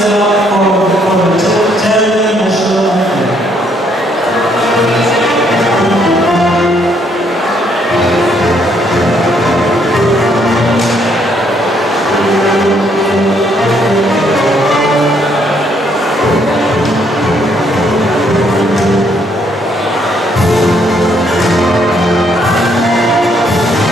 So